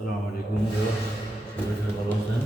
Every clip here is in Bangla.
সালাম আলাইকুম সবাই ভালো আছেন?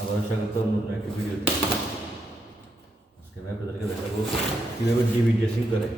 আবার স্বাগত নতুন একটি ভিডিওতে আজকে আমি আপনাদেরকে দেখাবো কীভাবে ডিবি ড্রেসিং করে।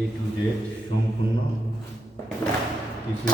এ টু জেড সম্পূর্ণ কিছু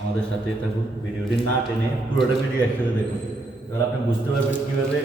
আমাদের সাথে থাকুন, ভিডিওটি না টেনে পুরোটা ভিডিও একসাথে দেখুন। তাহলে আপনি বুঝতে পারবেন কীভাবে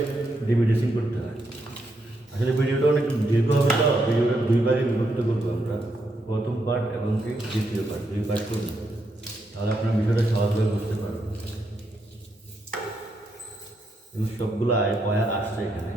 ডিবি ড্রেসিং করতে হয়। আসলে ভিডিওটা অনেক দীর্ঘ হবে তো, ভিডিওটা দুই ভাগে বিভক্ত করব আমরা। প্রথম পার্ট এবং কি দ্বিতীয় পার্ট দুই পার্ট করব তাহলে আপনার বিষয়টা সহজভাবে বুঝতে পারবেন। এবং সবগুলো পয়া আসছে এখানে।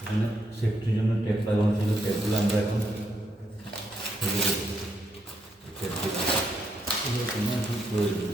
এখানে সেফটির জন্য ট্যাপ লাগানো ছিল। ট্যাপগুলো আমরা এখন প্রয়োজন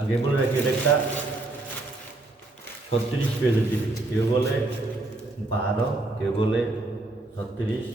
আগে বলে রাখি, এটা একটা ছত্রিশ পেজের টিভি কেউ বলে বারো, কেউ বলে ছত্রিশ,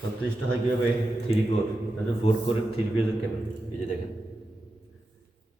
ছত্রিশটা হয় কীভাবে? থ্রি কোর তাহলে ফোর কোরের থ্রি পেজের কেমন? এই যে দেখেন।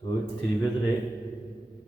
তো থ্রি পেজে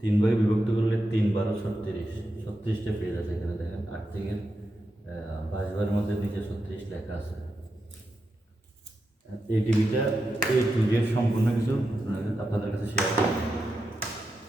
তিন ভাগে বিভক্ত করলে তিন বারো ছত্রিশ। ছত্রিশটা পেজ আছে এখানে দেখেন। আট থেকে বাইশ বারের মধ্যে নিচে ছত্রিশ লেখা আছে। এই টিভিটা, এই যুগের সম্পূর্ণ কিছু আপনাদের কাছে শেয়ার করব।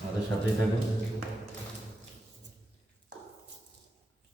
আমাদের সাথেই থাকুন।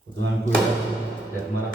প্রথমে আমি মারা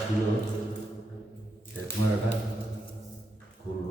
মারাটা খুলব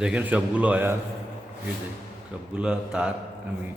দেখেন সবগুলো আয়ার সবগুলো তার আমি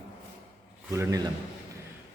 খুলে নিলাম।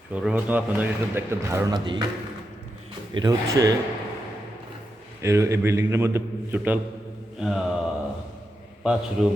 সর্বপ্রথম আপনাদের কাছে একটা ধারণা দিই। এটা হচ্ছে এই বিল্ডিংটার মধ্যে টোটাল পাঁচ রুম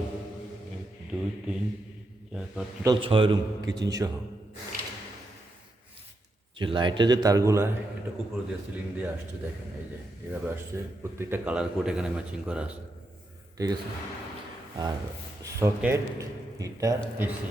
দুই, তিন, চার, পাঁচ, টোটাল ছয় রুম কিচেন সহ। যে লাইটের যে তারগুলা, এটা উপর দিয়ে সিলিং দিয়ে আসছে, দেখেন, এই যে, এভাবে আসছে, প্রত্যেকটা কালার কোড এখানে ম্যাচিং করা আছে, ঠিক আছে? আর সকেট হিটার এসি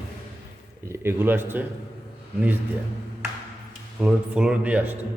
এগুলো আসছে নিচ দিয়ে ফ্লোর ফ্লোর দিয়ে আসছে,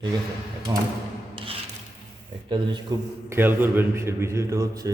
ঠিক আছে? এখন একটা জিনিস খুব খেয়াল করবেন, সে বিষয়টা হচ্ছে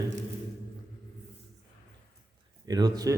এটা হচ্ছে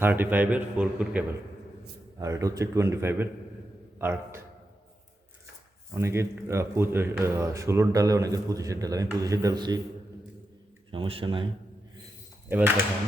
থার্টি ফাইভের ফোর কোর কেবল আর এটা হচ্ছে টোয়েন্টি ফাইভের আর্থ অনেকে ষোলোর ডালে অনেকের পঁচিশের ডালে। আমি পঁচিশের ডালছি সমস্যা নাই। এবার দেখেন,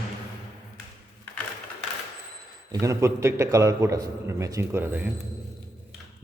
এখানে প্রত্যেকটা কালার কোড আছে ম্যাচিং করে দেখেন।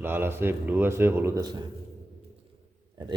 লাল আছে ব্লু আছে, হলুদ আছে।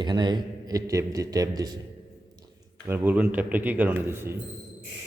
এখানে এই ট্যাপ দিয়ে ট্যাপ দিছে। এবার বলবেন ট্যাপটা কী কারণে দিছি?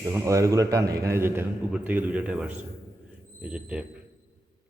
যখন ওয়ারগুলো টানে, এখানে যে দেখেন, উপর থেকে দুইটা ট্যাপ আসছে। এই যে ট্যাপ,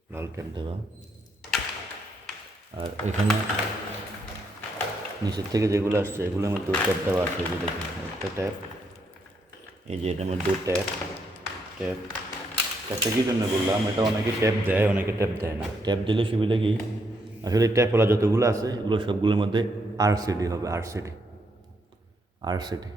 লাল ট্যাপ দেওয়া আর এখানে নিচের থেকে যেগুলো আসছে এগুলোর মধ্যে ট্যাপ দেওয়া আছে, এই যে দেখুন, একটা ট্যাপ, এই যে এটার মধ্যে ট্যাপ ট্যাপ। ট্যাপটা কী জন্য বললাম এটা অনেকে ট্যাপ দেয়, অনেকে ট্যাপ দেয় না। ট্যাপ দিলে সুবিধা কি? আসলে ট্যাপওয়ালা যতগুলো আছে, এগুলো সবগুলোর মধ্যে আর সিডি হবে আর সিডি আর সিডি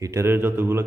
হিটারের যতগুলো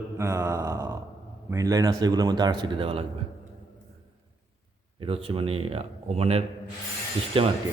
মেইন লাইন আছে, এগুলোর মধ্যে আর সিডি দেওয়া লাগবে। এটা হচ্ছে মানে ওমানের সিস্টেম আর কি।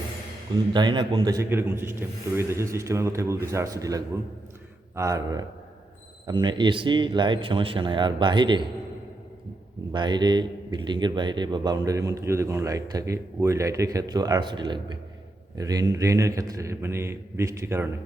কোন, জানি না কোন দেশে কীরকম সিস্টেম তবে এই দেশের সিস্টেমের কথাই বলতেছে আর সিটি লাগবে। আর আপনার এসি লাইট সমস্যা নাই। আর বাহিরে বাইরে বিল্ডিংয়ের বাইরে বা বাউন্ডারির মধ্যে যদি কোনো লাইট থাকে, ওই লাইটের ক্ষেত্রেও আর সিটি লাগবে। রেন রেনের ক্ষেত্রে মানে বৃষ্টির কারণে।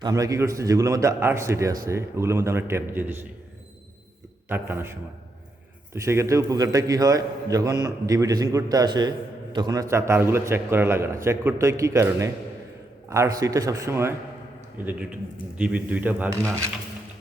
তো আমরা কী করছি যেগুলোর মধ্যে আর সিটি আছে, ওগুলোর মধ্যে আমরা ট্যাপ দিয়ে দিছি, তার টানার সময়। তো সেক্ষেত্রে উপকারটা কী হয়, যখন ডিবি করতে আসে, তখন আর তারগুলো চেক করা লাগে না। চেক করতে হয় কী কারণে? আর সেটা সবসময় এই যে ডিবির দুইটা ভাগ না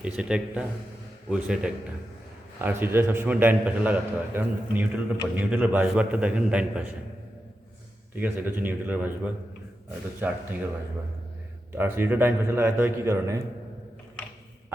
এই সাইডে একটা, ওই সাইডে একটা। আর সেটা সবসময় ডাইন পাশে লাগাতে হয়, কারণ নিউট্রেলের নিউট্রেলের বাসবারটা দেখেন ডাইন পাশে। ঠিক আছে, এটা হচ্ছে নিউট্রেলের বাসবার আর এটা হচ্ছে থেকে বাসবার আর সিডিটা ডাইন পাশে লাগাতে হয় কী কারণে?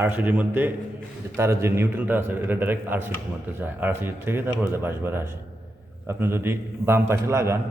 আর সিডির মধ্যে যে তার যে নিউট্রালটা আছে, এটা ডাইরেক্ট আর সিডির মধ্যে যায়। আর সিডির থেকে তারপরে যায় বাসবারে আসে। আপনি যদি বাম পাশে লাগান,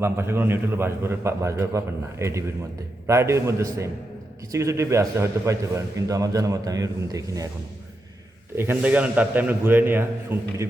বাম পাশে কোনো নিউট্রাল বাসবারের বাসবার পাবেন না এই ডিবির মধ্যে। প্রায় ডিবির মধ্যে সেম কিছু কিছু ডিবি আছে, হয়তো পাইতে পারেন, কিন্তু আমার জানার মতো আমি ওরকম দেখিনি এখন। তো এখান থেকে আমি তার টাইমে ঘুরে নিয়ে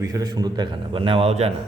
বিষয়টা সুন্দর দেখা না বা নেওয়াও যায় না।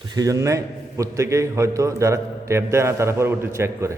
তো সেই জন্যে প্রত্যেকেই হয়তো যারা ট্যাপ দেয় না, তারা পরবর্তী চেক করে।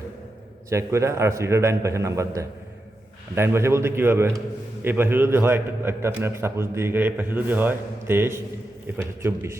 চেক করে আর সিটার ডাইন পাশে নাম্বার দেয়। ডাইন পাশে বলতে কীভাবে এই পাশে যদি হয় একটা একটা আপনার সাপোজ দিয়ে এই পাশে যদি হয় তেইশ, এই পাশে চব্বিশ,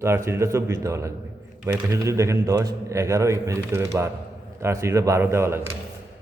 তো আর সিডিটা চব্বিশ দেওয়া লাগবে। বা এই পাশে যদি দেখেন দশ, এগারো, এই পাশে দিতে হবে বারো, তো আর সিডিটা বারো দেওয়া লাগবে।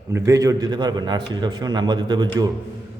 আপনি বে জোর দিতে পারবেন আর সিডি সবসময় নাম্বার দিতে হবে জোর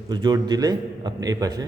তো জোর দিলে আপনি এই পাশে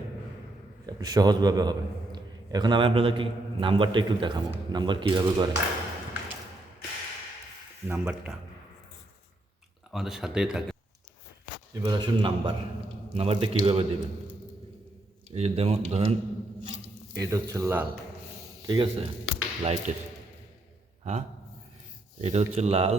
আপনি সহজভাবে হবে এখন আমি আপনাদেরকে নাম্বারটা একটু দেখাবো। নাম্বার কীভাবে করে? নাম্বারটা। আমাদের সাথেই থাকে। এবার আসুন নাম্বার। নাম্বারটা কীভাবে দেবেন? এই যে যেমন ধরেন এটা হচ্ছে লাল, ঠিক আছে? লাইটের হ্যাঁ? এটা হচ্ছে লাল,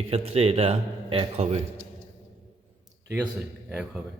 এক্ষেত্রে এটা এক হবে, ঠিক আছে? এক হবে,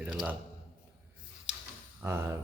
এটা লাল। আর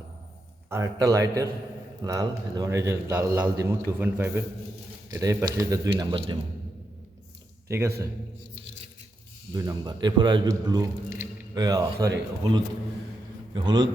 আরেকটা লাইটের, লাল, যেমন এই যে লাল লাল দিমু টু পয়েন্ট ফাইভের এটা এই পাশে, এটা দুই নাম্বার দিমু, ঠিক আছে? দুই নাম্বার। এরপরে আসবে ব্লু। সরি হলুদ। হলুদ।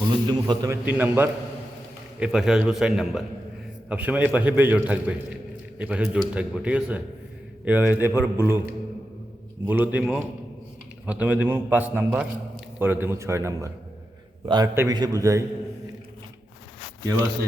হলুদ দিমু প্রথমে তিন নাম্বার। এই পাশে আসব চার নাম্বার। সবসময় এই পাশে বেজোর থাকবে। এই পাশে জোর থাকবে, ঠিক আছে? এভাবে, এরপর ব্লু। ব্লু দিমু প্রথমে দিমু পাঁচ নাম্বার, পরে দিমু ছয় নাম্বার। আরেকটা বিষয় বুঝাই। কেউ আছে,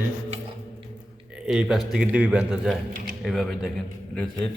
এই পাশ থেকে ডিবি বানতে যায়। এইভাবে দেখেন এটা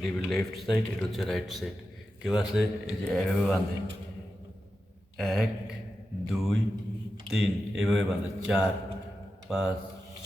ডিবি লেফট সাইড, এটা হচ্ছে রাইট সাইড। কেউ আছে? এই যে এভাবে বাঁধে। এক, দুই, তিন এইভাবে বাঁধে। চার, পাঁচ,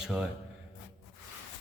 ছয়।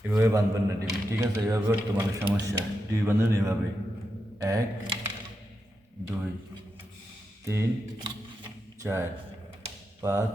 এভাবে বাঁধবেন না ডিবি ঠিক আছে? এভাবে বর্তমানে সমস্যা। ডিবি বাঁধবেন এভাবে। এক, দুই, তিন, চার, পাঁচ,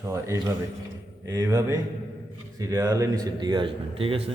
ছয়, এইভাবে। এইভাবে সিরিয়ালে নিচের দিকে আসবেন, ঠিক আছে?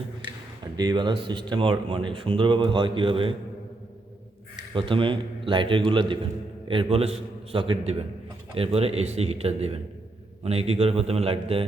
আর ডিবালার সিস্টেম মানে সুন্দরভাবে হয় কীভাবে? প্রথমে লাইটেরগুলো দিবেন, এরপরে সকেট দিবেন, এরপরে এসি হিটার দিবেন। মানে কী করে প্রথমে লাইট দেয়,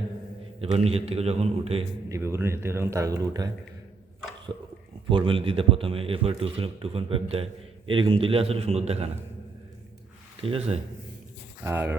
এরপর নিচের থেকে যখন উঠে ডিবিগুলো নিচের থেকে যখন তারগুলো উঠায় ফোর মিলি দিতে প্রথমে, এরপরে টু টু পয়েন্ট ফাইভ দেয়। এরকম দিলে আসলে সুন্দর দেখা না। ঠিক আছে? আর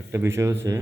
একটা বিষয় হচ্ছে,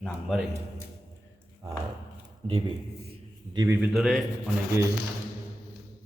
নাম্বারিং। আর ডিবি। ডিবির ভিতরে অনেকে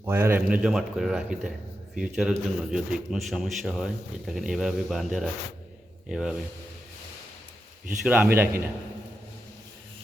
ওয়ার এমনি জমাট করে রাখি দেয়। ফিউচারের জন্য যদি কোনো সমস্যা হয়, এটাকে এভাবে বাঁধে রাখে। এভাবে। বিশেষ করে আমি রাখি না।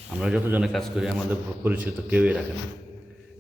আমরা যতজনে কাজ করি, আমাদের পরিচিত কেউই রাখে না।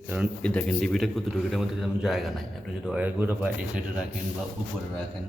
কারণ এই দেখেন, ডিবিটা কতটুকুটার মধ্যে তেমন জায়গা নাই। আপনি যদি ওয়ারগুলো বা এই সাইডে রাখেন বা উপরে রাখেন,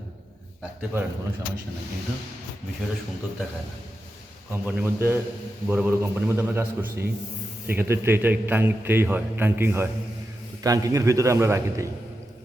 রাখতে পারেন, কোনো সমস্যা নেই। কিন্তু বিষয়টা সুন্দর দেখায় না। কোম্পানির মধ্যে, বড় বড় কোম্পানির মধ্যে আমরা কাজ করছি, সেক্ষেত্রে ট্রেটা টাং ট্রেই হয় ট্যাঙ্কিং হয়। ট্যাঙ্কিংয়ের ভিতরে আমরা রাখি দিই,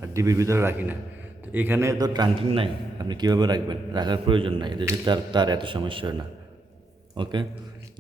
আর ডিবির ভিতরে রাখি না। তো এখানে তো ট্যাঙ্কিং নাই, আপনি কীভাবে রাখবেন? রাখার প্রয়োজন নাই, এদেশে তার তার এত সমস্যা হয় না। ওকে?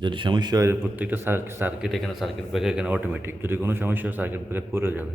যদি সমস্যা হয়, প্রত্যেকটা সার্কিট এখানে সার্কিট ব্রেকার এখানে অটোমেটিক যদি কোনো সমস্যা হয় সার্কিট ব্রেকার পড়ে যাবে।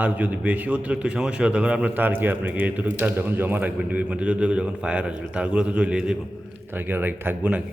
আর যদি বেশি অতিরিক্ত সমস্যা হয়, তখন আপনার তার কি আপনি কি এতটুকু তার যখন জমা রাখবেন ডিবির মধ্যে, যদি যখন ফায়ার আসবে, তারগুলো তো জ্বলিয়ে দেবো। তার কি থাকব নাকি?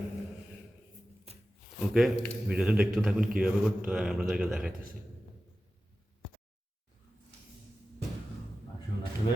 ওকে ভিডিওতে দেখতে থাকুন, কীভাবে করতে হয়, আমি আপনাদেরকে দেখাইতেছি। আসলে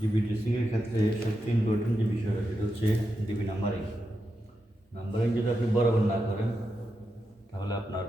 ডিবি ড্রেসিংয়ের ক্ষেত্রে সবচেয়ে ইম্পর্টেন্ট যে বিষয়টা, সেটা হচ্ছে ডিবি নাম্বারিং নাম্বারিং যদি আপনি বরাবর না করেন, তাহলে আপনার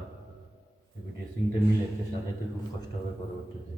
ডিবি ড্রেসিংটা মিলে একটা সাজাতে খুব কষ্ট হবে পরবর্তীতে।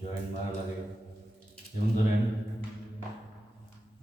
জয়েন্ট মারা লাগে। যেমন ধরেন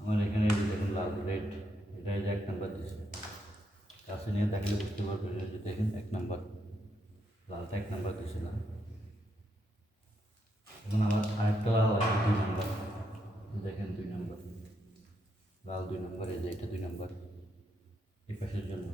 আমার এখানে যে দেখুন লাল রেড এটা এই যে এক নাম্বার দিচ্ছে কাছে নিয়ে দেখলে বুঝতে পারবেন যে দেখেন এক নাম্বার লালটা এক নাম্বার দিয়েছিলাম এখন আমার আরেকটা লাল আছে, দুই নাম্বার দেখেন দুই নাম্বার লাল দুই নাম্বার এই যে এটা দুই নাম্বার এই পাশের জন্য।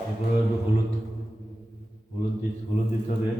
এরপরে হলুদ। হলুদ দিতে হলুদ দিতে হবে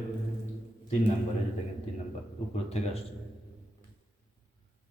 তিন নাম্বার এই যে দেখেন তিন নাম্বার উপরের থেকে আসছে।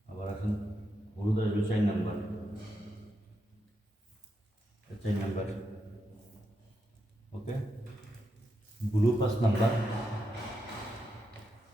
আবার এখন হলুদ আসবে চার নাম্বার। চার নাম্বার। ওকে? ব্লু পাঁচ নাম্বার।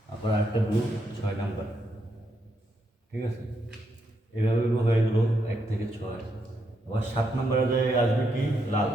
আবার আরেকটা ব্লু, ছয় নাম্বার। ঠিক আছে? এভাবে হয়ে গেলো, এক থেকে ছয়। আবার সাত নম্বরে যায় আসবে কি? লাল।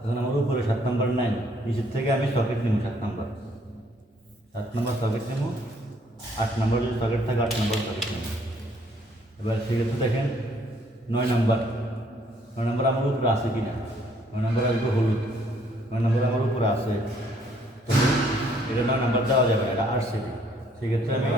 এখন আমার উপরে সাত নাম্বার নাই। নিচের থেকে আমি সকেট নেব সাত নাম্বার। সাত নম্বর সকেট নেব, আট নম্বর যদি সকেট থাকে, আট নম্বর সকেট নেব। এবার সেক্ষেত্রে দেখেন নয় নাম্বার। নয় নম্বর আমার উপরে আছে কি না নয় নম্বর আসবে হলুদ। নয় নম্বর আমার উপরে আছে। তবে এটা নয় নাম্বার দেওয়া যাবে এটা আট সিটি সেক্ষেত্রে আমি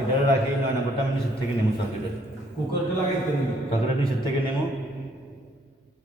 এটা রাখি নয় নম্বরটা আমি নিচের থেকে নেব সকেটের কুকারটা লাগাইতে নিবি। সকেটের নিচের থেকে নেব।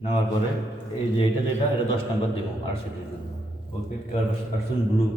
নেওয়ার পরে এই যে এটা যেটা এটা দশ নম্বর দেবো আর সেটির জন্য। ওকে এবার আসুন ব্লু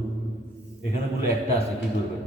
এখানে ব্লু একটা আছে কী করবেন?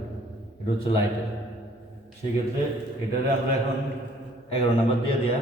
এটা হচ্ছে লাইটের সেক্ষেত্রে এটারে আমরা এখন এগারো নাম্বার দিয়ে দেওয়া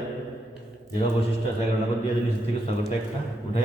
যেটা অবশিষ্ট আছে এগারো নাম্বার দিয়ে নিচের থেকে সকেটটা একটা উঠে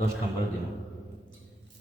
দশ নম্বর দিব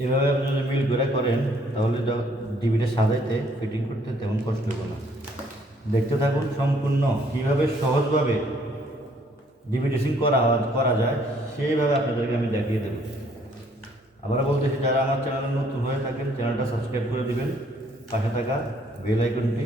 এভাবে আপনি যদি মিল করে করেন, তাহলে ডিবিটা সাজাইতে, ফিটিং করতে তেমন কষ্ট হবে না। দেখতে থাকুন সম্পূর্ণ কীভাবে সহজভাবে ডিবি ড্রেসিং করা করা যায়, সেইভাবে আপনাদেরকে আমি দেখিয়ে দেবো। আবারও বলতেছি, যারা আমার চ্যানেলে নতুন হয়ে থাকেন, চ্যানেলটা সাবস্ক্রাইব করে দিবেন। পাশে থাকা বেল আইকনটি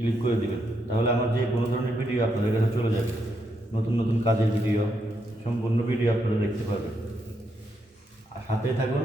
ক্লিক করে দিবেন। তাহলে আমার যে কোনো ধরনের ভিডিও আপনাদের কাছে চলে যাবে। নতুন নতুন কাজের ভিডিও, সম্পূর্ণ ভিডিও আপনারা দেখতে পারবেন। আর সাথে থাকুন,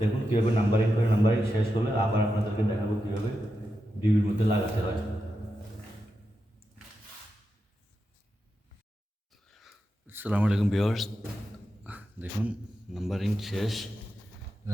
দেখুন কীভাবে নাম্বারিং করে নাম্বারিং শেষ হলে আবার আপনাদেরকে দেখাবো কীভাবে ডিবির মধ্যে লাগাতে হয়। আসসালামু আলাইকুম ভিউয়ার্স। দেখুন, নাম্বারিং শেষ।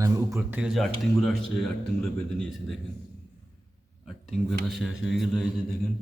আমি উপর থেকে যে আর্থিংগুলো আসছে আর্থিংগুলো বেঁধে নিয়েছি, দেখেন। আর্থিং বেঁধা শেষ হয়ে গেলে, এই যে দেখেন।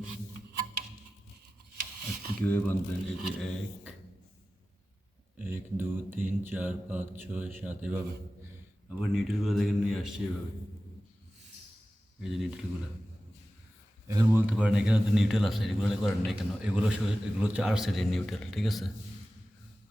আর্থিং কীভাবে বাঁধবেন? এই যে এক এক, দু, তিন, চার, পাঁচ, ছয়, সাত, এভাবে। আবার নিউটেলগুলো দেখেন নিয়ে আসছে এভাবে। এই যে নিউটেলগুলো এখন বলতে পারেন, এখানে তো নিউটেল আছে, এগুলো করেন না কেন? এগুলো এগুলো হচ্ছে আর সেটের নিউটেল ঠিক আছে?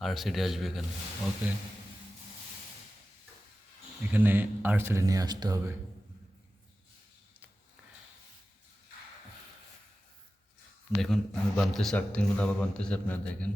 আর সেটে আসবে এখানে। ওকে এখানে আর সেটে নিয়ে আসতে হবে। দেখুন, আমি বানতেছি তিনগুলো আবার বানতেছি, আপনারা দেখেন।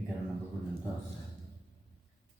এগারো নম্বর পর্যন্ত আছে।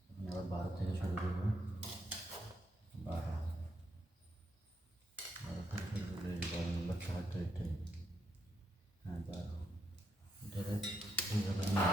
এখন আবার বারো থেকে শুরু করব বারো বারো থেকে শুরু করলে এই বারো নম্বর চারটা এটাই হ্যাঁ বারো এটারে এইভাবে নিয়ে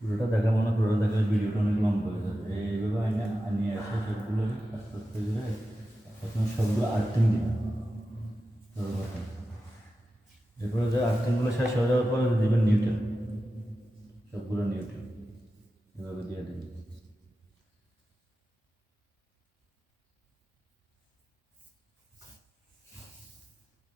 পুরোটা দেখাবো না পুরোটা দেখালে ভিডিওটা অনেক লম্বা হয়ে যাবে। এইভাবে আইনে আনিয়ে আসে সবগুলো আস্তে আস্তে দিলে প্রথমে সবগুলো আর্থিং সর্বপ্রথম এরপরে যে আর্থিংগুলো শেষ হয়ে যাওয়ার পরে দিবেন নিউটেন সবগুলো নিউটেন এভাবে দিয়ে দিন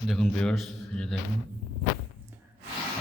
দেখুন ভিউয়ার্স এই দেখুন,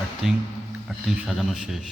আর্থিং আর্থিং সাজানো শেষ।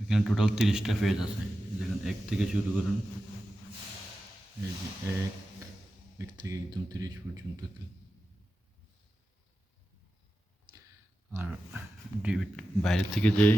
এখানে টোটাল তিরিশটা পেজ আছে। দেখুন, এক থেকে শুরু করুন। এই যে এক এক থেকে একদম তিরিশ পর্যন্ত আর বাইরের থেকে যে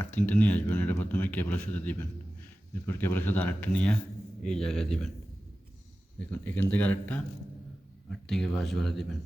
আর্থিংটা নিয়ে আসবেন, এটা প্রথমে কেবলের সাথে দিবেন। এরপর কেবলের সাথে আরেকটা নিয়ে এই জায়গায় দিবেন। দেখুন, এখান থেকে আরেকটা আর্থিংয়ে বাস ভাড়া দিবেন।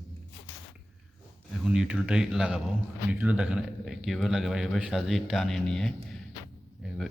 এখন নিউট্রেলটাই লাগাবো। নিউট্রেলটা দেখেন, কীভাবে লাগাবো এভাবে সাজিয়ে টানিয়ে নিয়ে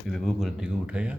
এভাবে উপরের দিকে উঠাইয়া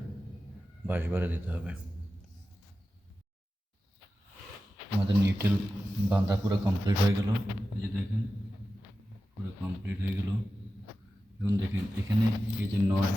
বাঁশ বাড়ে দিতে হবে। আমাদের নিউট্রেল বাঁধা পুরো কমপ্লিট হয়ে গেল। এই যে দেখেন, পুরো কমপ্লিট হয়ে গেল। এখন দেখেন, এখানে এই যে নয়,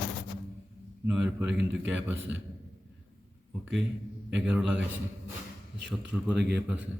নয়ের পরে কিন্তু গ্যাপ আছে। ওকে এগারো লাগাইছি। সতেরোর পরে গ্যাপ আছে।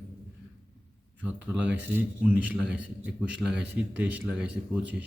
সতেরো লাগাইছি, উনিশ লাগাইছি, একুশ লাগাইছি, তেইশ লাগাইছি, পঁচিশ।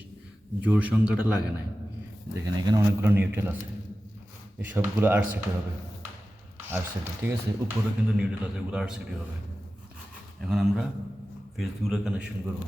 জোর সংখ্যাটা লাগে নাই। দেখেন, এখানে অনেকগুলো নিউট্রেল আছে। এই সবগুলো আট সেটে হবে। আর সেটে ঠিক আছে? উপরে কিন্তু নিউট্রেল আছে, এগুলো আর সেটে হবে। এখন আমরা পেজগুলো কানেকশন করব।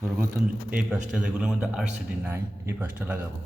সর্বপ্রথম এই পাঁচটা যেগুলোর মধ্যে আর সেটি নাই, এই পাঁচটা লাগাবো।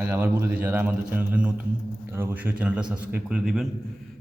আগে আবার বলে দিই, যারা আমাদের চ্যানেলে নতুন, তারা অবশ্যই চ্যানেলটা সাবস্ক্রাইব করে দিবেন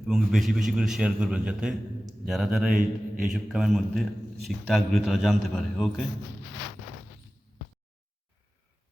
এবং বেশি বেশি করে শেয়ার করবেন, যাতে যারা যারা এই এইসব কামের মধ্যে শিখতে আগ্রহী তারা জানতে পারে ওকে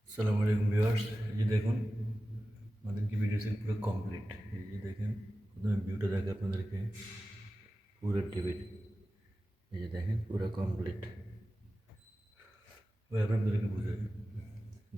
আসসালামু আলাইকুম ভিউয়ার্স এই যে দেখুন, আমাদের কি ভিডিও পুরো কমপ্লিট এই যে দেখেন, প্রথমে ভিউটা দেখে আপনাদেরকে, পুরো টেবিল এই যে দেখেন, পুরো কমপ্লিট ওইভাবে আপনাদেরকে বুঝে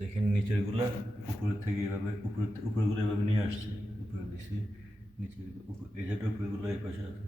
দেখেন, নিচেরগুলো উপরের থেকে এভাবে, উপরের উপরেরগুলো এভাবে নিয়ে আসছে। উপরে দিছি, নিচের, উপর এই জায়গাটা উপরেরগুলো এই পাশে আছে।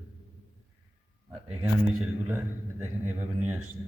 আর এখানে নিচেরগুলা দেখেন এভাবে নিয়ে আসছে।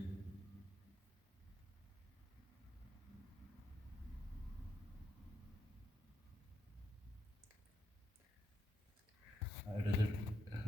আর এটা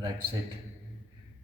রাইট সাইড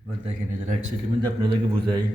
এবার দেখেন এই যে রাইট সাইডের মধ্যে আপনাদেরকে বোঝাই,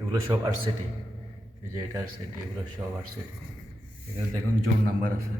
এগুলো সব আর সেটি এই যে এটা আর সেটি এগুলো সব আর সেটি এখানে দেখুন জোর নাম্বার আছে।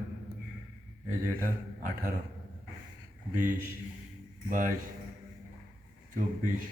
এই যে এটা আঠারো, বিশ, বাইশ চব্বিশ,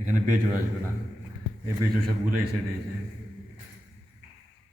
এখানে বেজোর আসবে না। এই বেজোর সবগুলো সাইডে এই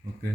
ওকে।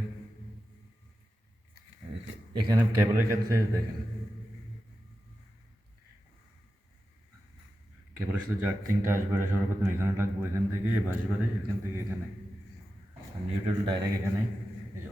এখানে কেবলের ক্ষেত্রে দেখেন। কেবলের সাথে যার তিনটা আসবে সর্বপ্রথম এখানে লাগবো এখান থেকে বাসবারে এখান থেকে এখানে। আর নিউট্রাল ডাইরেক্ট এখানে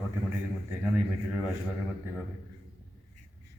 অটোমেটিকের মধ্যে এখানে মেটেরিয়াল বাসবারের মধ্যে এভাবে।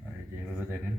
আর এই যে এভাবে দেখেন।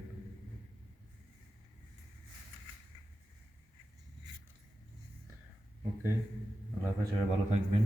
ওকে, আল্লাহ সবাই ভালো থাকবেন।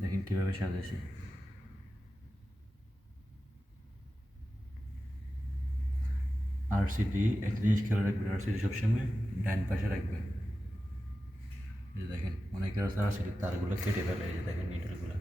দেখেন কীভাবে সাজাইছি। আর সিটি একটা জিনিস খেয়াল রাখবেন আর সিটি সবসময় ডাইন পাশে রাখবেন। এই যে দেখেন অনেকের আছে আর সিটির তারগুলো কেটে ফেলে, এই যে দেখেন নিডলগুলো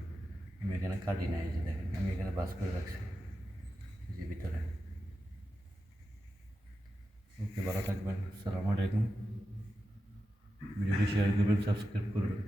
আমি এখানে কাটি না এই যে দেখেন, আমি এখানে বাস করে রাখছি, এই যে ভিতরে। ওকে, ভালো থাকবেন, আসসালামু আলাইকুম। ভিডিওটি শেয়ার করবেন সাবস্ক্রাইব করবেন